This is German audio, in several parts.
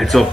Als ob.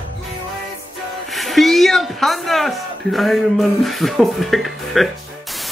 Vier Pandas! Den eigenen Mann so wegfällt.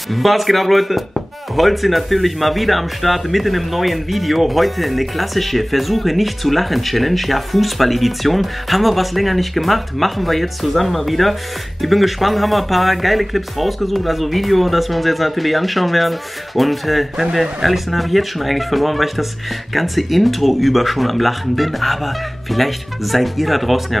Was geht ab, Leute? Holzi natürlich mal wieder am Start mit einem neuen Video. Heute eine klassische Versuche nicht zu lachen Challenge, ja Fußball-Edition. Haben wir was länger nicht gemacht, machen wir jetzt zusammen mal wieder. Ich bin gespannt, haben wir ein paar geile Clips rausgesucht, also Video, das wir uns jetzt natürlich anschauen werden. Und äh, wenn wir ehrlich sind, habe ich jetzt schon eigentlich verloren, weil ich das ganze Intro über schon am Lachen bin. Aber vielleicht seid ihr da draußen ja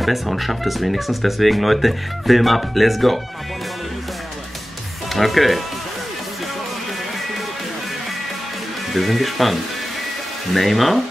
besser und schafft es wenigstens. Deswegen Leute, Film ab, let's go. Okay. Wir sind gespannt. Neymar?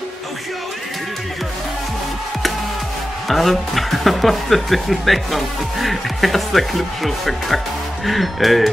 Adam, was ist Neymar, Erster Clip schon verkackt. Ey.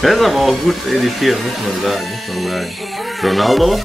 Das ist aber auch gut editiert, muss man sagen, muss man sagen. Ronaldo?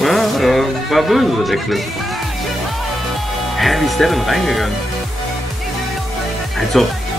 Ja, äh, war böse, der Clip. Hä, wie ist der denn reingegangen? Als ob.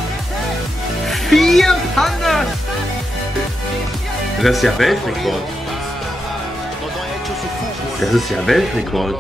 400! Das ist ja Weltrekord. Das ist ja Weltrekord.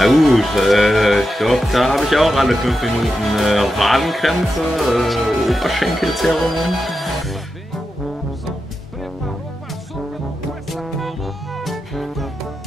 Na gut, äh, ich glaube, da habe ich auch alle fünf Minuten äh, Wadenkrämpfe, äh, Oberschenkelzerrungen.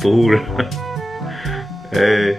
Bruder. Ey.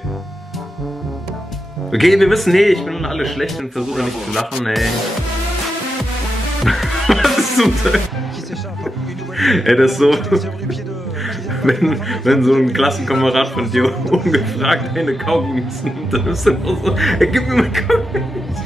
Okay, wir wissen, nee, ich bin alle schlecht und versuche nicht zu lachen, ey. Was ist zum Teil? Ey, das ist so. Wenn, wenn so ein Klassenkamerad von dir ungefragt eine Kaugummis nimmt, dann ist er immer so, ey, gib mir mal Kaugummis.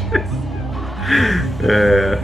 Äh, ja,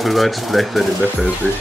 für Leute, vielleicht seid ihr besser als ich.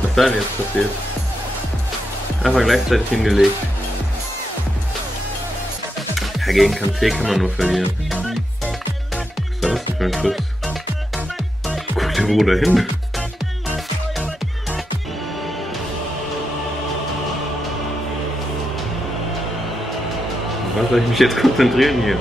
Was ist da denn jetzt passiert? Einfach gleichzeitig hingelegt. Ja, gegen Kanté kann man nur verlieren. Was war das für ein Schuss? Guck dir wo dahin. Was soll ich mich jetzt konzentrieren hier?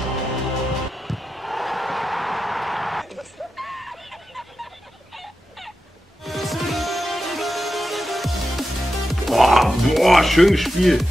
Boah, boah, schön gespielt.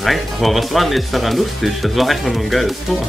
Drei, aber was war denn jetzt daran lustig? Das war einfach nur ein geiles Tor.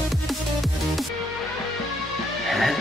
Hä?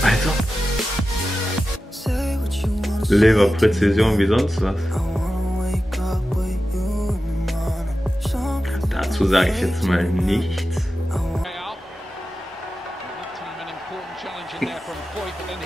Also. Leberpräzision wie sonst was. Dazu sage ich jetzt mal nichts.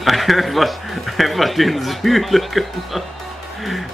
einfach, einfach den Sühle gemacht.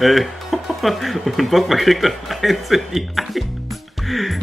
Ey. Und Bockma kriegt dann eins in die Eier.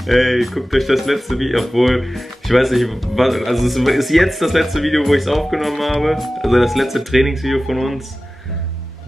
Ey, guckt euch das letzte Video, obwohl, ich weiß nicht, was, also es ist jetzt das letzte Video, wo ich es aufgenommen habe. Also das letzte Trainingsvideo von uns.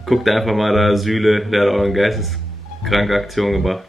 Guckt einfach mal da, Sühle, der hat auch eine geisteskranke Aktion gebracht.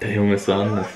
Der Junge ist so anders.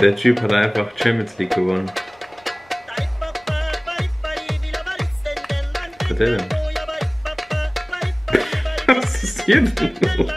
Der Typ hat einfach Champions League gewonnen. Denn? Was ist hier denn los?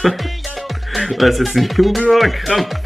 Was ist ein Jubel oder ein Krampf?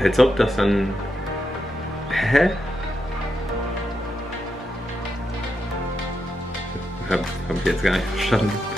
Als ob das dann. Hä? Hab, hab ich jetzt gar nicht verstanden.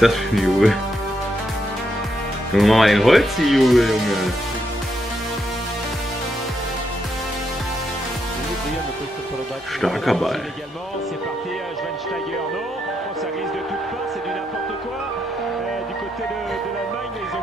Ist das für ein Jubel? Junge, mal den Holzi-Jubel, Junge. Starker Ball.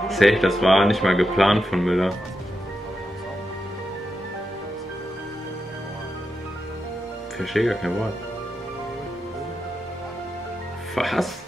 Safe, das war nicht mal geplant von Müller. Verstehe gar kein Wort. Was?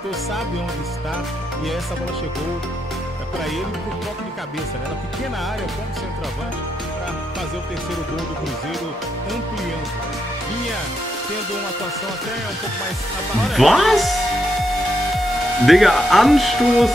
Aproveitou, sabe onde está e essa bola chegou é para ele por toque de cabeça, né? na pequena área como centroavante para fazer o terceiro gol do Cruzeiro ampliando. Vinha tendo uma atuação até um pouco mais. Olha, Was? Digga, Anstoß.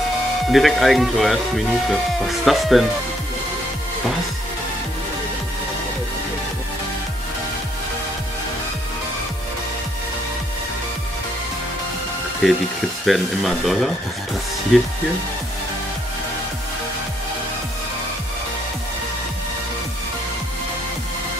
Direkt Eigentor, erste Minute. Was ist das denn? Was? Okay, die Clips werden immer doller. Was passiert hier?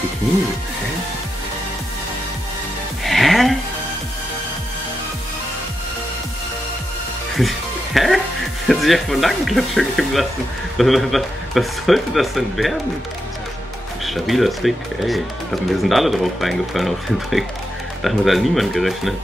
Die Knie. Hä? Hä? Hä? Hat sich ja von Nackenklatscher geben lassen. Was, sollte das denn werden? Stabiler Trick, ey. Wir sind alle drauf reingefallen auf den Trick. Damit hat niemand gerechnet.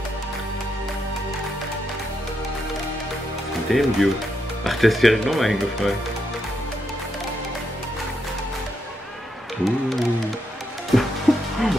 Mit dem Dude. Ach, der ist direkt nochmal hingefallen. Uh.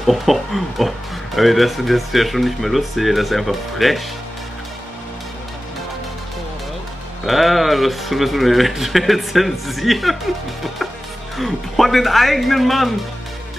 Oh, oh, ey, das, das ist ja schon nicht mehr lustig, das ist einfach frech. Ah, das müssen wir eventuell zensieren. Boah, den eigenen Mann.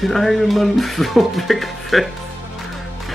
Den eigenen Mann so wegfetzt.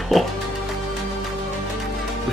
Boah.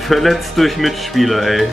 Verletzt durch Mitspieler, ey.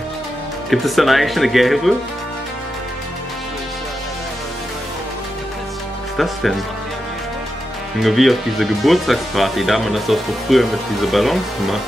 Gibt es dann eigentlich eine gelbe? Was ist das denn? Nur wie auf diese Geburtstagsparty, da man das doch so früher mit diese Ballons gemacht.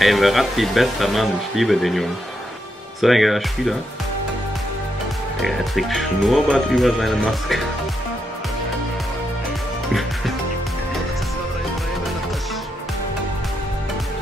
Ey, Verratti, bester Mann, ich liebe den Jungen. So ein geiler Spieler. Er trägt Schnurrbart über seine Maske.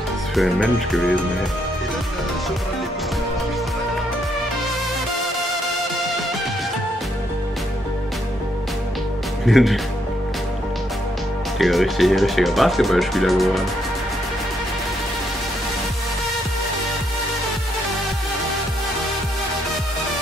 Was für ein Mensch gewesen, ey. Digga, richtig, richtiger Basketballspieler geworden.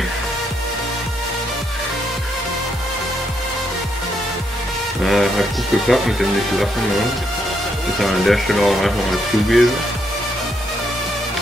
Äh, hat gut geklappt mit dem Nicht-Lachen, ne? Muss man an der Stelle auch einfach mal zugeben.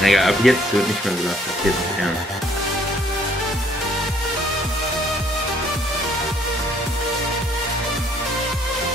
Naja, ab jetzt wird nicht mehr gelacht, das geht nicht ernst.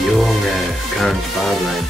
Junge, kann nicht wahr sein.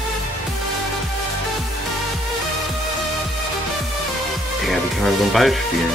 Digga, wie kann man so einen Ball spielen?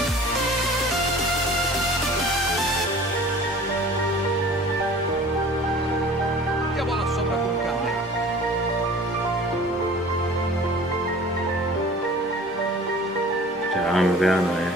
Der arme Werner, ey.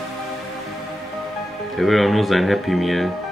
Der will doch nur sein Happy Meal.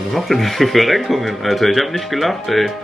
Was macht denn für Verrenkungen, Alter? Ich hab nicht gelacht, ey.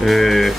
Äh,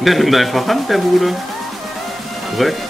der nimmt einfach Hand, der Bruder. Korrekt.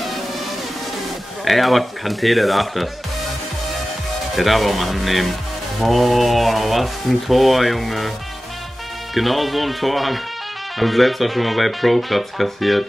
Ey, aber Kanté, der darf das. Der darf auch mal Hand nehmen. Oh, was ein Tor, Junge. Genau so ein Tor haben, haben wir selbst auch schon mal bei Pro Clubs kassiert.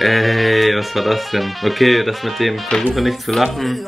Ey, was war das denn? Okay, das mit dem Versuche nicht zu lachen.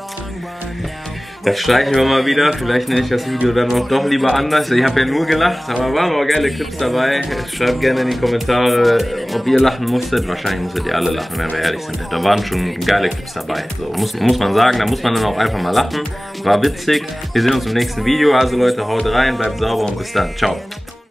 Das streichen wir mal wieder. Vielleicht nenne ich das Video dann auch doch lieber anders. Ich habe ja nur gelacht, aber waren auch geile Clips dabei. Schreibt gerne in die Kommentare, ob ihr lachen musstet. Wahrscheinlich musstet ihr alle lachen, wenn wir ehrlich sind. Da waren schon geile Clips dabei. So muss, muss man sagen. Da muss man dann auch einfach mal lachen. War witzig. Wir sehen uns im nächsten Video. Also Leute, haut rein, bleibt sauber und bis dann. Ciao.